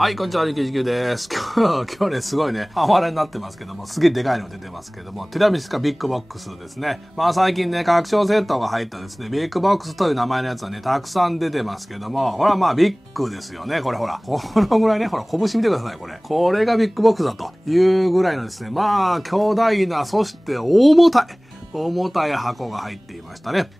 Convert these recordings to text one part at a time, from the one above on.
はい、こんにちは、リキジキュです。今日、今日ね、すごいね、ハマれになってますけども、すげえでかいの出てますけども、テラミスティカビッグボックスですね。まあ最近ね、拡張セットが入ったですね、ビッグボックスという名前のやつはね、たくさん出てますけども、これはまあビッグですよね、これほら。このぐらいね、ほら、拳見てください、これ。これがビッグボックスだというぐらいのですね、まあ、強大な、そして大重たい。重たい箱が入っていましたね。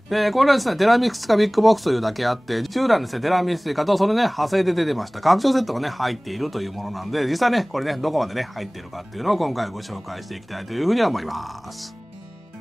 で、これはですね、テラミスティカビッグボックスというだけあって、従来のですね、テラミスティカとそれね、派生で出てました拡張セットがね、入っているというものなんで、実際ね、これね、どこまでね、入っているかっていうのを今回ご紹介していきたいというふうに思います。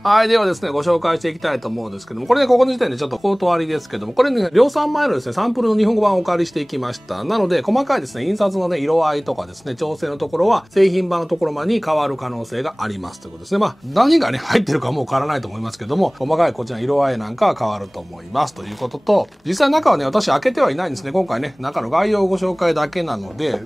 はい。ではですね、ご紹介していきたいと思うんですけども、これね、ここの時点でちょっとお断りですけども、これね、量産前のですね、サンプルの日本語版をお借りしていきました。なので、細かいですね、印刷のね、色合いとかですね、調整のところは、製品版のところまでに変わる可能性がありますということですね。まあ、何がね、入ってるかもう変わらないと思いますけども、細かいこちらの色合いなんかは変わると思いますということと、実際中はね、私開けてはいないんですね。今回ね、中の概要をご紹介だけなので、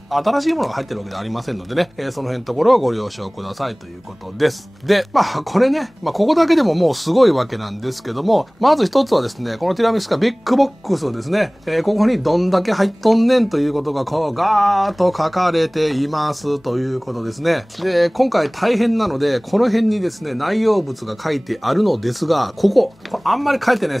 新しいものが入ってるわけではありませんのでね、えー、その辺のところはご了承くださいということです。で、まあ、これね、まあ、ここだけでももうすごいわけなんですけども、まず一つはですね、このティラミスがビッグボックスをですね、えー、ここにどんだけ入っとんねんということがこうガーッと書かれていますということですね。で、今回大変なので、この辺にですね、内容物が書いてあるのですが、ここ、こあんまり書いてないで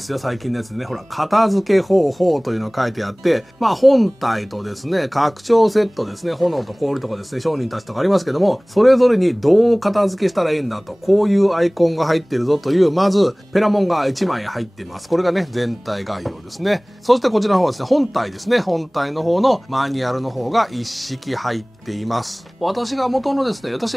すよ、最近のやつね。ほら、片付け方法というのが書いてあって、まあ本体とですね、拡張セットですね、炎と氷とかですね、商人たちとかありますけども、それぞれにどう片付けしたらいいんだと、こういうアイコンが入ってるぞという、まず、ペラモンが1枚入ってます。これがね、全体概要ですね。そしてこちらの方はですね、本体ですね。本体の方のマニュアルの方が一式入っています。私が元のですね、私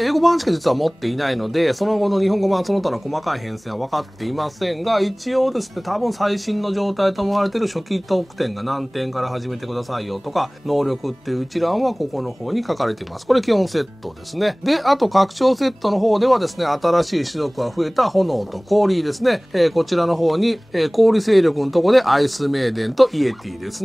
英語版しか実は持っていないので、その後の日本語版その他の細かい変遷は分かっていませんが、一応ですね、多分最新の状態と思われてる初期特典が何点から始めてくださいよとか、能力っていう一覧はここの方に書かれています。これ基本セットですね。で、あと拡張セットの方ではですね、新しい種族が増えた炎と氷ですね。えー、こちらの方に、えー、氷勢力のとこでアイスメイデンとイエティです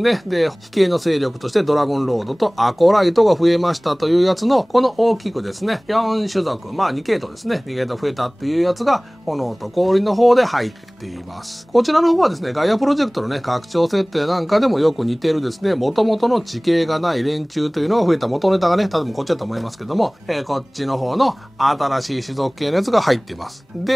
ね。で、飛型の勢力としてドラゴンロードとアコライトが増えましたというやつの、この大きくですね、4種族、まあ2系統ですね。2系統増えたっていうやつが、炎と氷の方で入っています。こちらの方はですね、ガイアプロジェクトのね、拡張設定なんかでもよく似てるですね、元々の地形がない連中というのが増えた元ネタがね、多分こっちだと思いますけども、えー、こっちの方の新しい種族系のやつが入っています。で、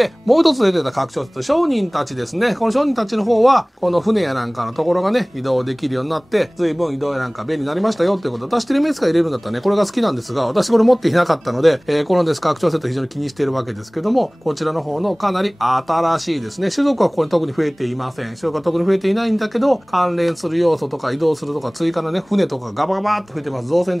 でもう一つ出てた拡張設定、商人たちですね。この商人たちの方は、この船やなんかのところがね、移動できるようになって、随分移動やなんか便利になりましたよっていうこと、私テレメスカ入れるんだったらね、これが好きなんですが、私これ持っていなかったので、えー、このです拡張セット非常に気にしているわけですけども、こちらの方のかなり新しいですね。種族はここに特に増えていません。種族は特に増えていないんだけど、関連する要素とか移動するとか追加のね、船とかガバガバっと増えてます。造船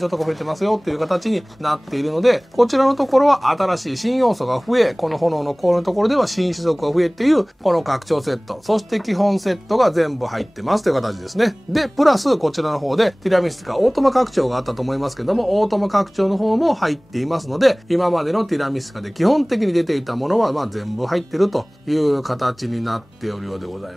所とか増えてますよっていう形になっているので、こちらのところは新しい新要素が増え、この炎のこのとところでは新種族が増えている、この拡張セット、そして基本セットが全部入ってますという形ですね。で、プラスこちらの方でティラミスカオートマ拡張があったと思いますけども、オートマ拡張の方も入っていますので、今までのティラミスカで基本的に出ていたものはま全部入ってるという形になっておるようでござい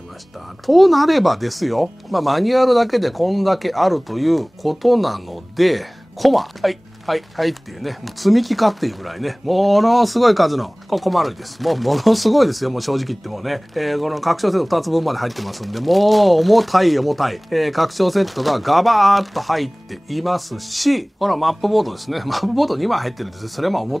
ました。となればですよ、まあマニュアルだけでこんだけあるということなので、コマ。はい。はい、はいっていうね、もう積み木かっていうぐらいね、ものすごい数の、ここ丸いです。もうものすごいですよ、もう正直言ってもね。えー、この拡張セット2つ分まで入ってますんで、もう重たい重たい、えー、拡張セットがガバーっと入っていますし、このマップボードですね。マップボード2枚入ってるんですそれはまあ重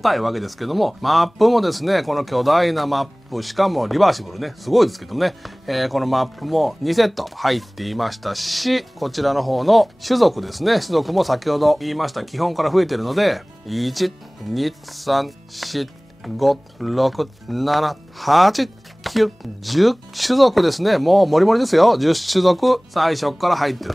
たいわけですけども、マップもですね、この巨大なマッププしかもリバーシブルね。すごいですけどね、えー、このマップも2セット入っていましたしこちらの方の種族ですね。種族も先ほど言いました基本から増えてるので1、2、3、4、5、6、7、8 9、10種族ですね。もうもりもりですよ。10種族最初から入ってる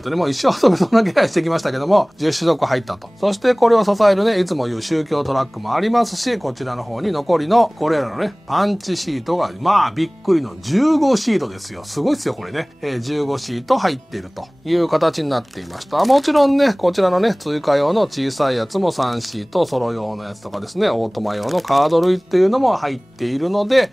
とね。もう一生遊びそうな気配してきましたけども、10種族入ったと。そしてこれを支えるね、いつも言う宗教トラックもありますし、こちらの方に残りのこれらのね、パンチシートが、まあびっくりの15シートですよ。すごいですよ、これね。えー、15シート入っているという形になっていました。もちろんね、こちらのね、追加用の小さいやつも3シート、ソロ用のやつとかですね、オートマ用のカード類っていうのも入っているので、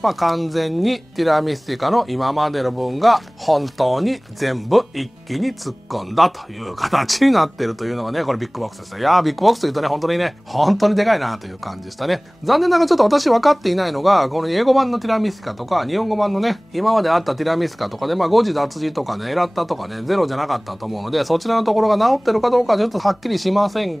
まあ完全にテラミスティカの今までの分が本当に全部一気に突っ込んだという形になってるというのがね、これビッグボックスですね。いやー、ビッグボックスというとね、本当にね、本当にでかいなという感じでしたね。残念ながらちょっと私分かっていないのが、この英語版のテラミスティカとか、日本語版のね、今まであったテラミスティカとかで、まあ誤字脱字とかね、エラッタとかね、ゼロじゃなかったと思うので、そちらのところが治ってるかどうかちょっとはっきりしません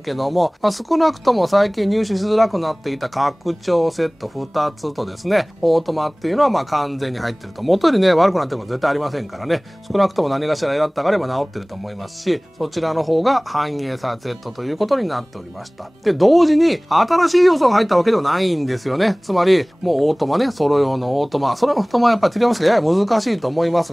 けども、まあ、少なくとも最近入手しづらくなっていた拡張セット2つとですね、オートマっていうのはまあ完全に入ってると。元よりね、悪くなってること絶対ありませんからからね、少なくとも何かしらエラッタがあれば治ってると思いますし、そちらの方が反映されたセットということになっておりました。で、同時に新しい要素が入ったわけではないんですよね。つまり、もうオートマね、ソロ用のオートマ。それオートマはやっぱりテラミスがやや難しいと思います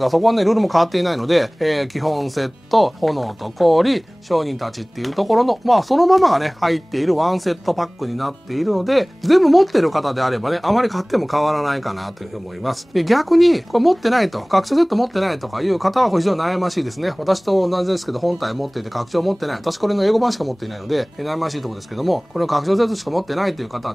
が、そこはね、ルールも変わっていないので、えー、基本セット、炎と氷、商人たちっていうところの、まあそのままがね、入っているワンセットパックになっているので、全部持ってる方であればね、あまり買っても変わらないかなというふうに思います。で、逆に、これ持ってないと、拡張セット持ってないとかいう方は非常に悩ましいですね。私と同じですけど、本体持っていて拡張持ってない。私これの英語版しか持っていないので、悩ましいところですけども、この拡張セットしか持ってないという方は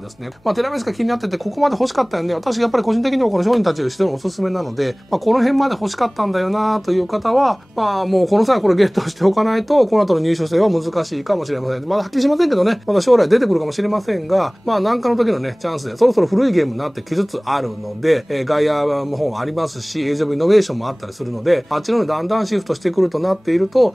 ですね、まあテラミスが気になってて、ここまで欲しかったんで、私やっぱり個人的にはこの商人たちをしてるのおすすめなので、まあこの辺まで欲しかったんだよなという方は、まあもうこの際これゲットしておかないと、この後の入手性は難しいかもしれません。まだはっきりしませんけどね、まだ将来出てくるかもしれませんが、まあ何かの時のね、チャンスで、そろそろ古いゲームになってきつつあるので、えー、ガイアの方もありますし、エイジオブイノベーションもあったりするので、あっちの方にだんだんシフトしてくるとなっていると、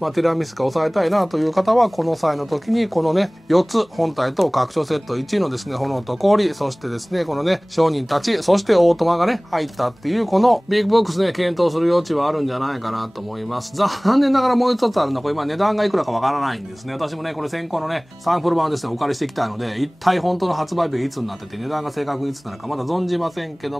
まあテラミスティカ押さえたいなという方は、この際の時に、このね、4つ本体と拡張セット1位のですね、炎と氷、そしてですね、このね、商人たち、そしてオートマがね、入ったっていう、このビッグボックスね、検討する余地はあるんじゃないかなと思います。残念ながらもう一つあるのは、これ今値段がいくらかわからないんですね。私もね、これ先行のね、サンプル版ですね、お借りしてきたので、一体本当の発売日がいつになってて、値段が正確にいつなのかまだ存じませんけど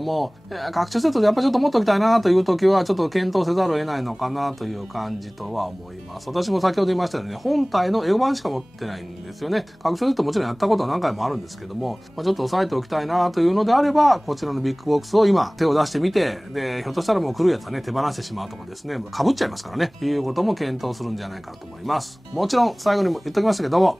も、拡張セットでやっぱちょっと持っておきたいなという時は、ちょっと検討せざるを得ないのかなという感じとは思います。私も先ほど言いましたようにね、本体の英語版しか持ってないんですよね。拡張セットもちろんやったことは何回もあるんですけども、まあ、ちょっと押さえておきたいなというのであれば、こちらのビッグボックスを今手を出してみて、で、ひょっとしたらもう古いやつはね、手放してしまうとかですね、かぶっちゃいますからね、いうことも検討するんじゃないかなと思います。もちろん、最後にも言っときましたけども、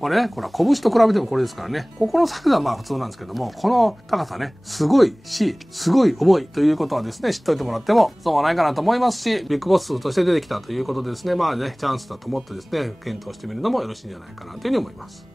これね、これは拳と比べてもこれですからね、ここのサイズはまあ普通なんですけども、この高さね、すごいし、すごい重いということはですね、知っといてもらっても、損はないかなと思いますしし、ビッグボックスとして出てきたということでですね、まあね、チャンスだと思ってですね、検討してみるのもよろしいんじゃないかなというふうに思います。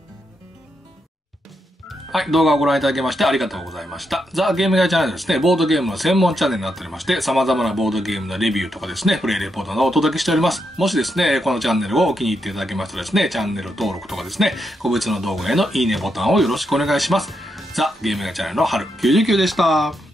はい、動画をご覧いただきましてありがとうございました。ザ・ゲームガイチャンネルですね、ボードゲームの専門チャンネルになっておりまして、様々なボードゲームのレビューとかですね、プレイレポートなどをお届けしております。もしですね、このチャンネルをお気に入っていただけましたらですね、チャンネル登録とかですね、個別の動画へのいいねボタンをよろしくお願いします。ザ・ゲームガイチャンネルの春99でした。